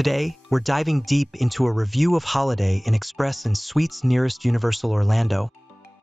Today, we're diving deep into a review of Holiday Inn Express and Suites nearest Universal Orlando,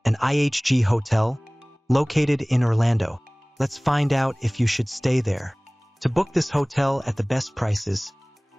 an IHG hotel located in Orlando. Let's find out if you should stay there. To book this hotel at the best prices,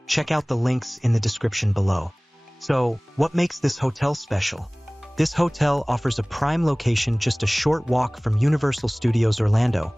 check out the links in the description below. So, what makes this hotel special? This hotel offers a prime location just a short walk from Universal Studios Orlando,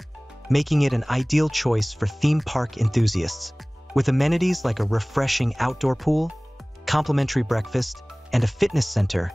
making it an ideal choice for theme park enthusiasts. With amenities like a refreshing outdoor pool, complimentary breakfast, and a fitness center,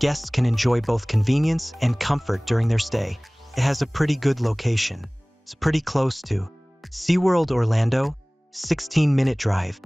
guests can enjoy both convenience and comfort during their stay. It has a pretty good location. It's pretty close to SeaWorld Orlando, 16-minute drive,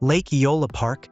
Lake Eola Park,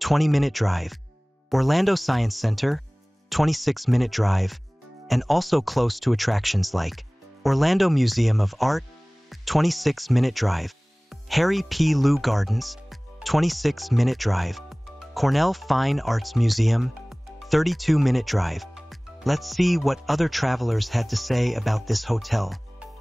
20-minute drive, Orlando Science Center, 26-minute drive, and also close to attractions like Orlando Museum of Art, 26-minute drive, Harry P. Leu Gardens, 26-minute drive, Cornell Fine Arts Museum, 32-minute drive. Let's see what other travelers had to say about this hotel.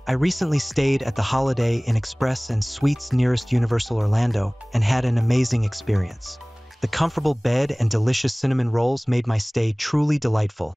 I recently stayed at the Holiday Inn Express and Suites nearest Universal Orlando and had an amazing experience. The comfortable bed and delicious cinnamon rolls made my stay truly delightful,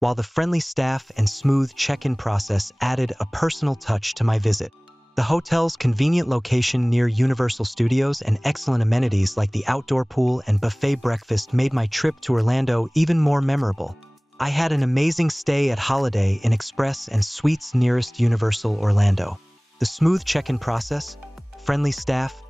while the friendly staff and smooth check-in process added a personal touch to my visit. The hotel's convenient location near Universal Studios and excellent amenities like the outdoor pool and buffet breakfast made my trip to Orlando even more memorable. I had an amazing stay at Holiday Inn Express and Suites nearest Universal Orlando. The smooth check-in process, friendly staff,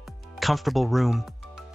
comfortable room,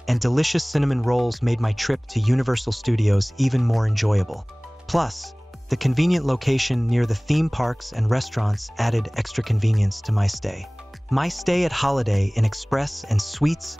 and delicious cinnamon rolls made my trip to Universal Studios even more enjoyable. Plus, the convenient location near the theme parks and restaurants added extra convenience to my stay. My stay at Holiday Inn Express and Suites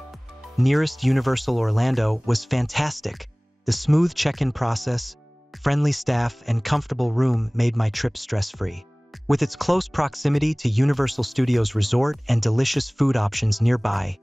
nearest Universal Orlando was fantastic. The smooth check-in process, friendly staff, and comfortable room made my trip stress-free. With its close proximity to Universal Studios Resort and delicious food options nearby,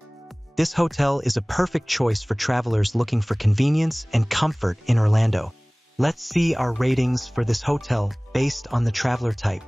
this hotel is a perfect choice for travelers looking for convenience and comfort in Orlando. Let's see our ratings for this hotel based on the traveler type.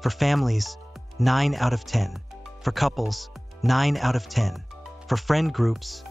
For families, 9 out of 10. For couples, 9 out of 10. For friend groups,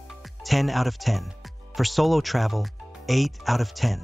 10 out of 10. For solo travel, 8 out of 10.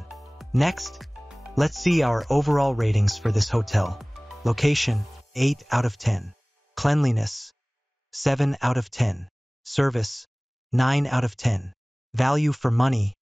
Next, let's see our overall ratings for this hotel. Location, 8 out of 10. Cleanliness, 7 out of 10. Service, 9 out of 10. Value for money,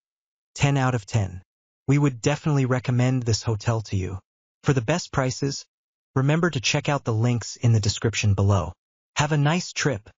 10 out of 10. We would definitely recommend this hotel to you. For the best prices, remember to check out the links in the description below. Have a nice trip.